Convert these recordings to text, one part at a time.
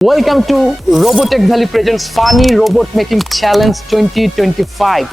Welcome to Robotech Valley Presents Funny Robot Making Challenge 2025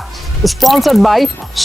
sponsored by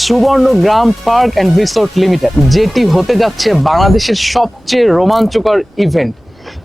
Subarnagram park and resort limited যেটি হতে যাচ্ছে বাংলাদেশের সবচেয়ে রোমাঞ্চকর ইভেন্ট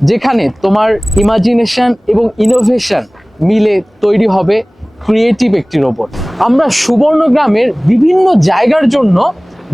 যেখানে তোমার ইমাজিনেশন এবং ইনোভেশন মিলে তৈরি হবে ক্রিয়েটিভ একটি রোবট আমরা সুবর্ণগ্রামের বিভিন্ন জায়গার জন্য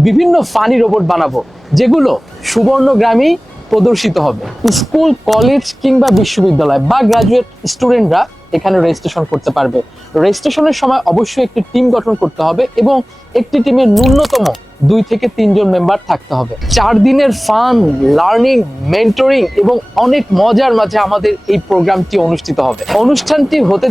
বিভিন্ন ফানি রোবট বানাবো, যেগুলো সুবর্ণগ্রামেই প্রদর্শিত হবে। স্কুল, কলেজ কিংবা বিশ্ববিদ্যালয় বা গ্রাজুয়েট স্টুডেন্টরা এখানে রেজিস্ট্রেশন করতে পারবে। রেজিস্ট্রেশনের সময় অবশ্যই একটি টিম গঠন করতে হবে এবং একটি টিমের ন্যূনতম দুই থেকে তিনজন মেম্বার থাকতে হবে। চার দিনের ফান লার্নিং মেন্টরিং এবং অনেক মজার মাঝে আমাদের এই প্রোগ্রামটি অনুষ্ঠিত হবে। অনুষ্ঠানটি হতে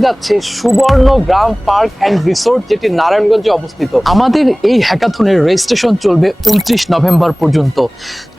যাচ্ছে সুবর্ণ গ্রাম পার্ক অ্যান্ড রিসোর্ট যেটি নারায়ণগঞ্জে অবস্থিত। আমাদের এই হ্যাকাথনের রেজিস্ট্রেশন চলবে উনত্রিশ নভেম্বর পর্যন্ত।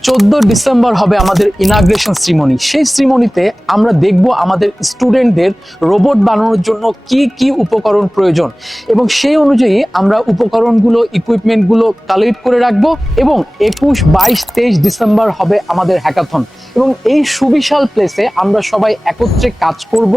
চোদ্দ ডিসেম্বর হবে আমাদের ইনাগ্রেশন শ্রীমণি সেই শ্রীমণিতে আমরা দেখব আমাদের স্টুডেন্টদের রোবট বানানোর জন্য কি কি উপকরণ প্রয়োজন এবং সেই অনুযায়ী আমরা উপকরণগুলো ইকুইপমেন্টগুলো কালেক্ট করে রাখব এবং একুশ, বাইশ, তেইশ ডিসেম্বর হবে আমাদের হ্যাকাথন এবং এই সুবিশাল প্লেসে আমরা সবাই একত্রে কাজ করব,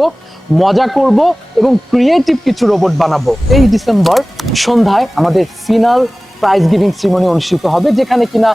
মজা করব এবং ক্রিয়েটিভ কিছু রোবট বানাবো। এই ডিসেম্বর সন্ধ্যায় আমাদের ফিনাল প্রাইজ গিভিং সিমনি অনুষ্ঠিত হবে, যেখানে কিনা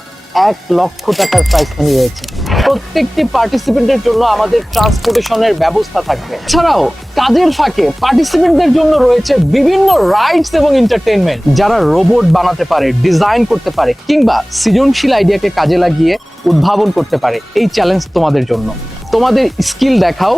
এক লক্ষ টাকার প্রাইজ মানি রয়েছে। প্রত্যেকটি পার্টিসিপেন্টের জন্য আমাদের ট্রান্সপোর্টেশনের ব্যবস্থা থাকবে। এছাড়াও, কাজের ফাঁকে পার্টিসিপেন্টদের জন্য রয়েছে বিভিন্ন রাইডস এবং এন্টারটেনমেন্ট যারা রোবট বানাতে পারে ডিজাইন করতে পারে, কিংবা সৃজনশীল আইডিয়াকে কাজে লাগিয়ে উদ্ভাবন করতে পারে, এই চ্যালেঞ্জ তোমাদের জন্য। তোমাদের স্কিল দেখাও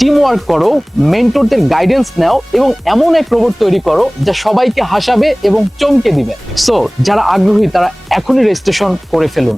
টিম ওয়ার্ক করো মেন্টরদের গাইডেন্স নাও এবং এমন এক রোবট তৈরি করো যা সবাইকে হাসাবে এবং চমকে দিবে। সো যারা আগ্রহী তারা এখনই রেজিস্ট্রেশন করে ফেলুন।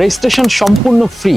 রেজিস্ট্রেশন সম্পূর্ণ ফ্রি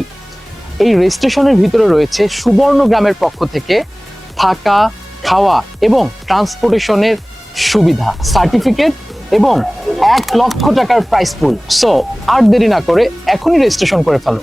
এই রেজিস্ট্রেশনের ভিতরে রয়েছে সুবর্ণ গ্রামের পক্ষ থেকে থাকা, খাওয়া এবং ট্রান্সপোর্টেশনের সুবিধা সার্টিফিকেট এবং এক লক্ষ টাকার প্রাইস পুল সো আর দেরি না করে এখনই রেজিস্ট্রেশন করে ফেলো।